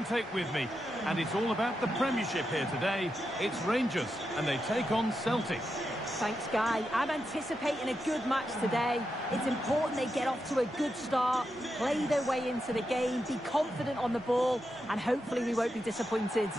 take with me. And it's all about the Premiership here today. It's Rangers, and they take on Celtic. Thanks, Guy. I'm anticipating a good match today. It's important they get off to a good start, play their way into the game, be confident on the ball, and hopefully we won't be disappointed.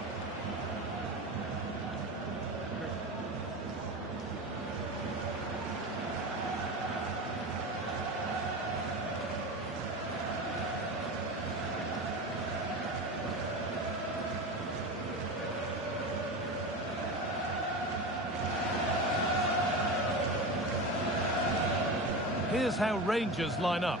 Here's how Rangers line up.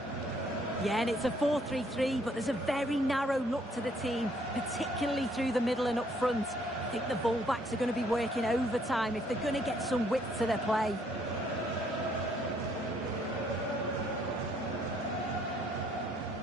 Yeah, and it's a 4-3-3, but there's a very narrow look to the team, particularly through the middle and up front. I think the fullbacks are going to be working overtime if they're going to get some width to their play.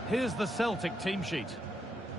Here's the Celtic team sheet.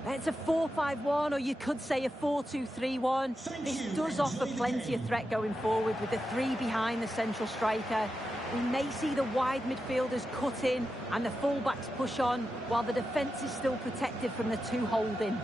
It's a 4-5-1, or you could say a 4-2-3-1. This does offer plenty of threat going forward with the three behind the central striker. We may see the wide midfielders cut in and the fullbacks push on, while the defence is still protected from the two holding.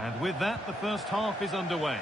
And with that, the first half is underway.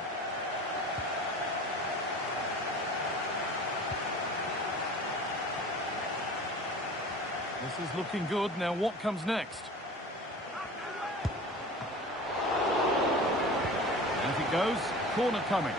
This is looking good. Now what comes next? As it goes, corner coming.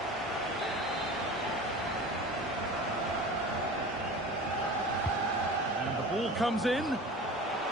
And the ball comes in.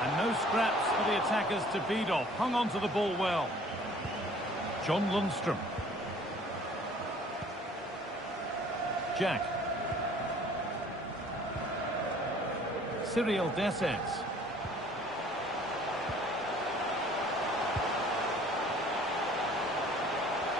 And no scraps for the attackers to beat off. Hung on to the ball well. John Lundstram. Jack. Cyril Dessers.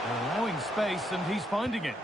Allowing space and he's finding it.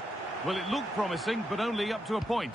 Well, it looked promising, but only up to a point.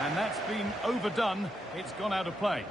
And that's been overdone. It's gone out of play.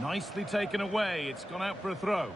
Nicely taken away. It's gone out for a throw.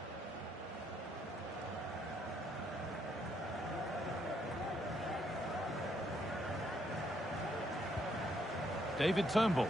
David Turnbull.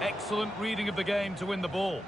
Excellent reading of the game to win the ball.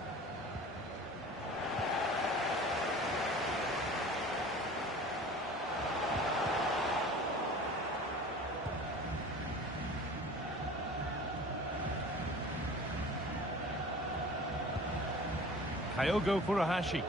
Kyogo Furuhashi.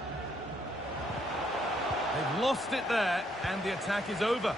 They've lost it there, and the attack is over.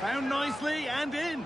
Found nicely and in.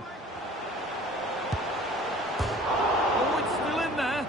Oh, it's still in there.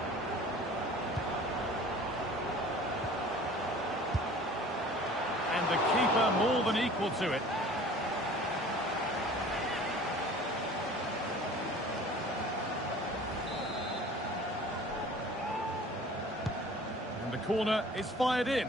And the keeper more than equal to it. Corner is fired in.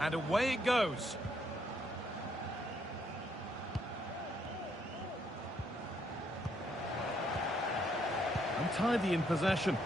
And away it goes. Untidy in possession.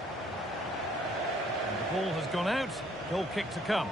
And the ball has gone out. Goal kick to come.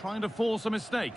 Trying to force a mistake.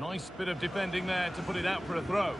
Nice bit of defending there to put it out for a throw.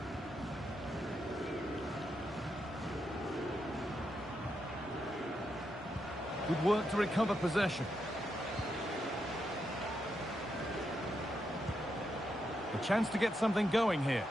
Good work to recover possession. A chance to get something going here.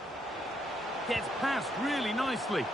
Gets past really nicely.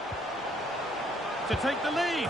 To take the lead.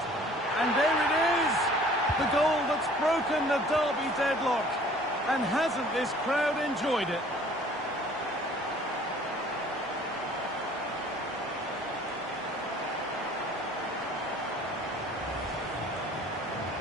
And there it is! The goal that's broken the derby deadlock. And hasn't this crowd enjoyed it?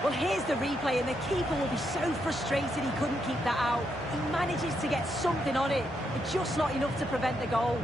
Well, here's the replay, and the keeper will be so frustrated he couldn't keep that out. He manages to get something on it, but just not enough to prevent the goal.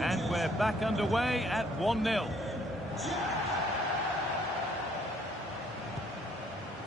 And we're back underway at 1-0.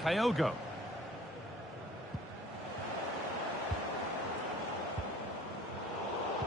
Kyogo.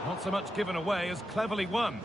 Not so much given away as cleverly won.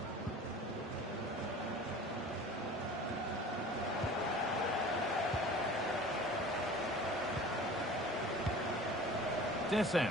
Dessers.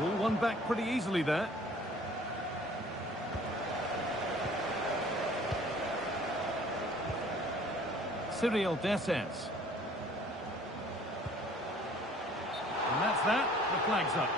All won back pretty easily there. Cyril Dessers. And that's that. The flag's up.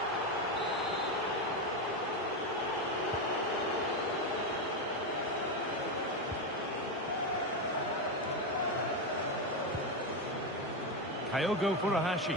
Kyogo Furuhashi.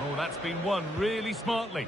Oh, that's been won really smartly.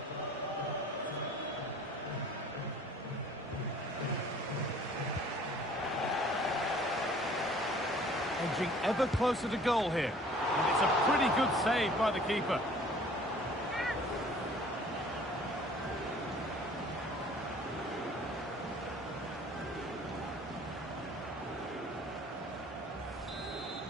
Ever closer to goal here. And it's a pretty good save by the keeper.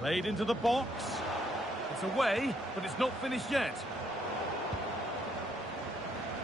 Played into the box. It's away, but it's not finished yet.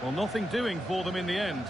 Well, nothing doing for them in the end.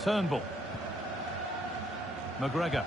Turnbull. McGregor.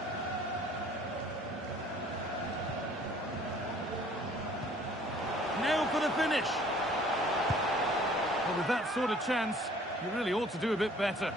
Now for the finish. Well, with that sort of chance, you really ought to do a bit better.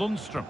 Lundstram.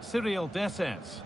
Cyril Dessers.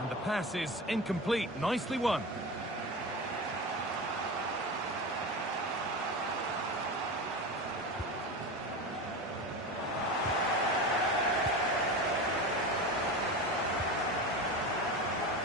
And the pass is incomplete. Nicely won.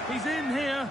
He's in here.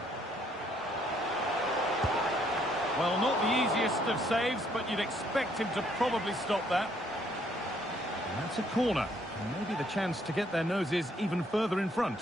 Well, not the easiest of saves, but you'd expect him to probably stop that. And that's a corner. And maybe the chance to get their noses even further in front.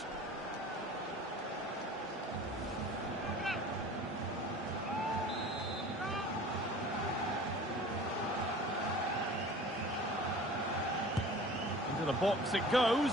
Into the box it goes.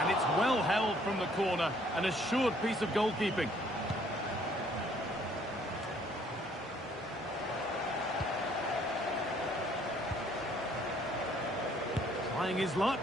And it's well held from the corner. An assured piece of goalkeeping. Trying his luck.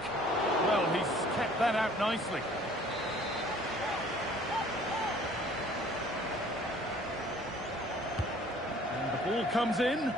Well, he's kept that out nicely. And the ball comes in.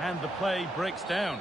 And the play breaks down.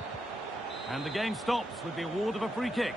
And the game stops with the award of a free kick.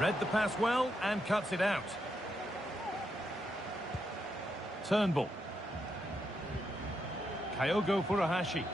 Read the pass well and cuts it out. Turnbull. Kyogo Furuhashi.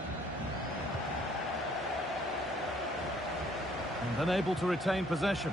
And unable to retain possession.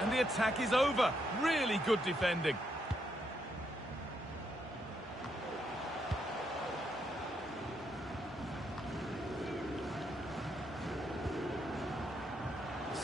And the attack is over. Really good defending.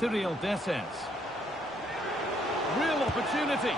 Cyril Dessers. Real opportunity.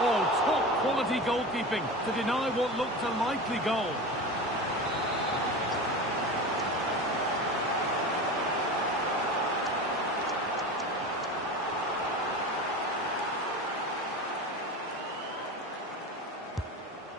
Oh, top quality goalkeeping to deny what looked a likely goal.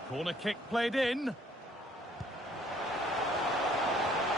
Corner kick played in.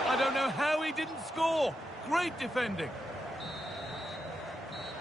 I don't know how he didn't score. Great defending.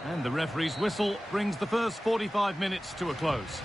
And the referee's whistle brings the first 45 minutes to a close.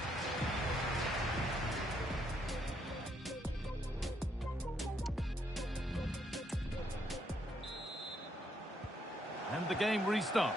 And the game restarts.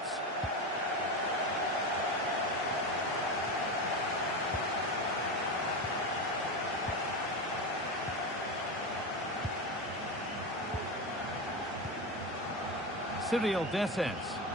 Cyril Dessers.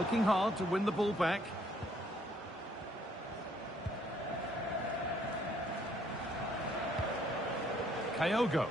Working hard to win the ball back. Kyogo.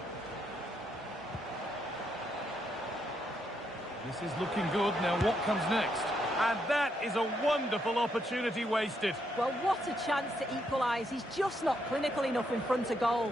This is looking good. Now what comes next? And that is a wonderful opportunity wasted. Well, what a chance to equalise. He's just not clinical enough in front of goal.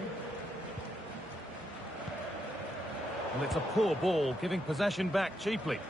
Well, it's a poor ball, giving possession back cheaply.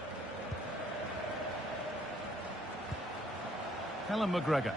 Callum McGregor.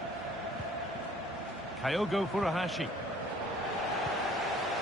Kyogo Furuhashi.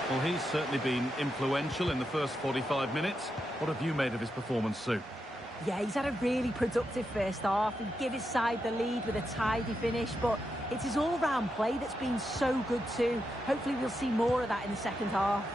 Well, he's certainly been influential in the first 45 minutes. What have you made of his performance, Sue? Yeah, he's had a really productive first half. He gave his side the lead with a tidy finish, but it's his all-round play that's been so good too. Hopefully we'll see more of that in the second half.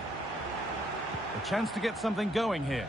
A chance to get something going here.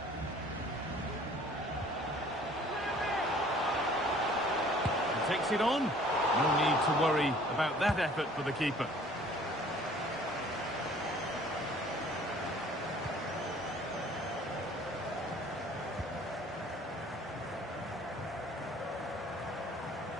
Takes it on. No need to worry about that effort for the keeper.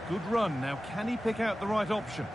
Good run. Now, can he pick out the right option?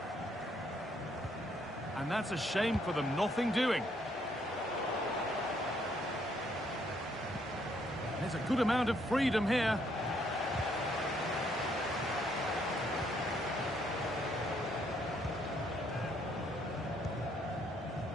And that's a shame for them. Nothing doing. There's a good amount of freedom here.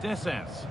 Dessers.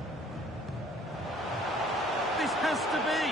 This has to be.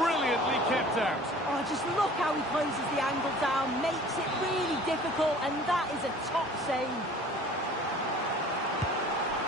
Brilliantly kept out. Oh, just look how he closes the angle down, makes it really difficult, and that is a top save.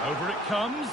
Over it comes.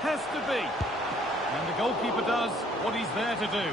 Has to be. And the goalkeeper does what he's there to do.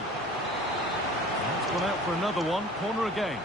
That's gone out for another one. Corner again.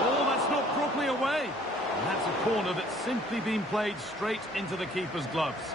Oh, properly away. And that's a corner that's simply been played straight into the keeper's gloves.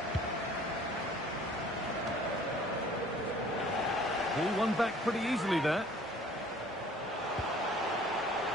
Ball won back pretty easily there.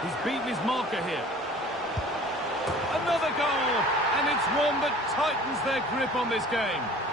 He's beaten his marker here. Another goal! And it's one that tightens their grip on this game.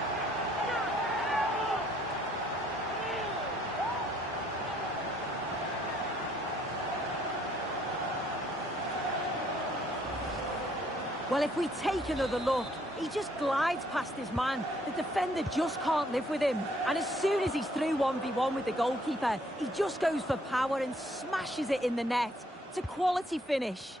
Well, if we take another look, he just glides past his man. The defender just can't live with him. And as soon as he's through 1v1 with the goalkeeper, he just goes for power and smashes it in the net. It's a quality finish.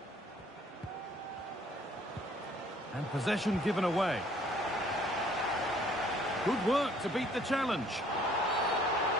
And possession given away. Good work to beat the challenge.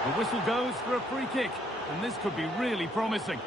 The whistle goes for a free kick, and this could be really promising.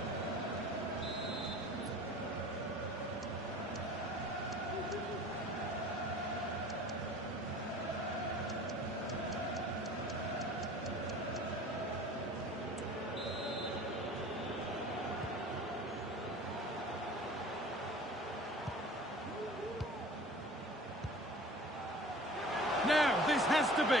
Now, this has to be.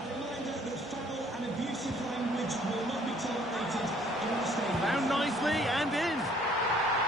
A reminder that foul and abusive language will not be tolerated in the stadium. Found nicely and in.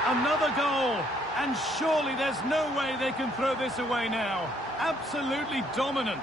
Another goal. And surely there's no way they can throw this away now. Absolutely dominant.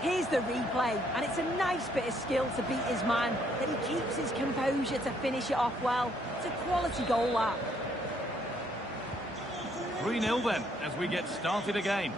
Here's the replay, and it's a nice bit of skill to beat his man, that he keeps his composure to finish it off well. It's a quality goal, that. 3-0 then, as we get started again.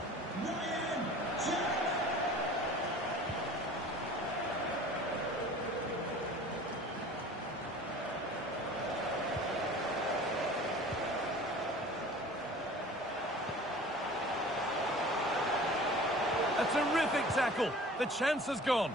A terrific tackle. The chance has gone.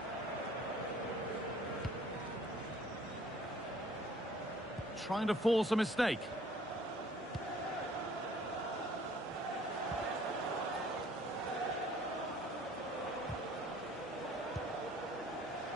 Trying to force a mistake.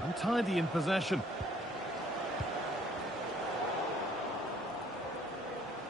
Untidy in possession.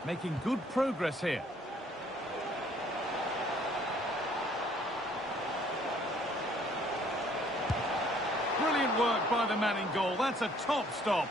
Making good progress here. Work by the man in goal. That's a top stop.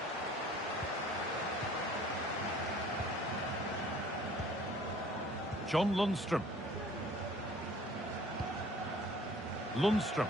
John Lundstram. Lundstram.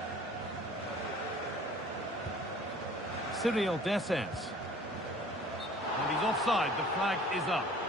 Cyril Dessers. And he's offside. The flag is up.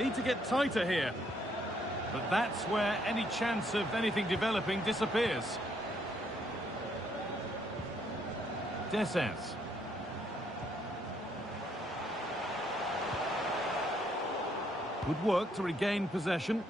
Need to get tighter here. But that's where any chance of anything developing disappears. Dessers. Good work to regain possession.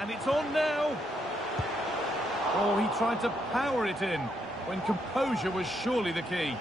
And it's on now. Oh, he tried to power it in when composure was surely the key.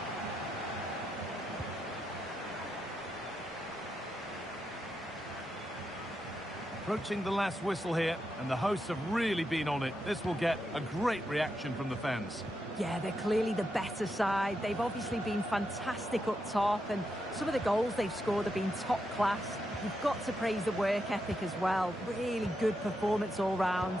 Approaching the last whistle here, and the hosts have really been on it. This will get a great reaction from the fans. Yeah, they're clearly the better side. They've obviously been fantastic up top, and some of the goals they've scored have been top class. You've got to praise the work ethic as well. Really good performance all round.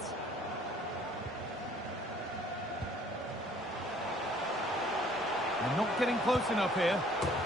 They're not getting close enough here.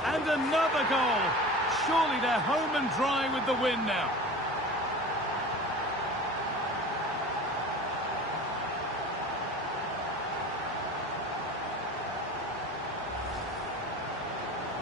And another goal! Surely they're home and dry with the win now.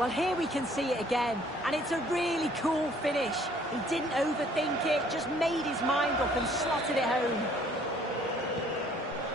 Well, here we can see it again, and it's a really cool finish. He didn't overthink it, just made his mind up and slotted it home.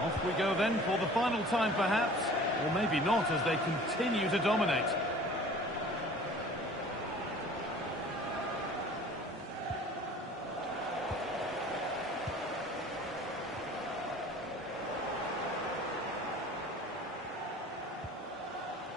Off we go then for the final time perhaps, or maybe not as they continue to dominate.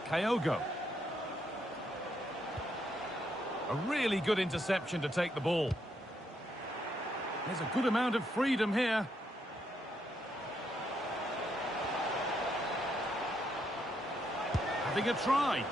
Kyogo. A really good interception to take the ball. There's a good amount of freedom here. Having a try.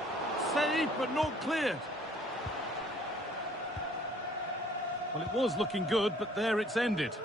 Saved, but not cleared. Well, it was looking good, but there it's ended.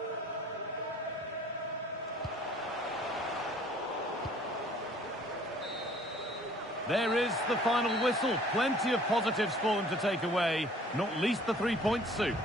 There is the final whistle. Plenty of positives for them to take away, not least the three-point suit.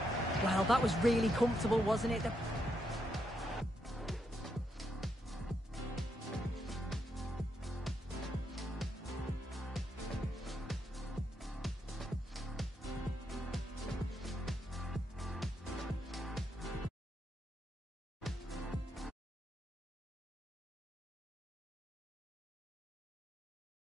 Well, that was really comfortable, wasn't it? The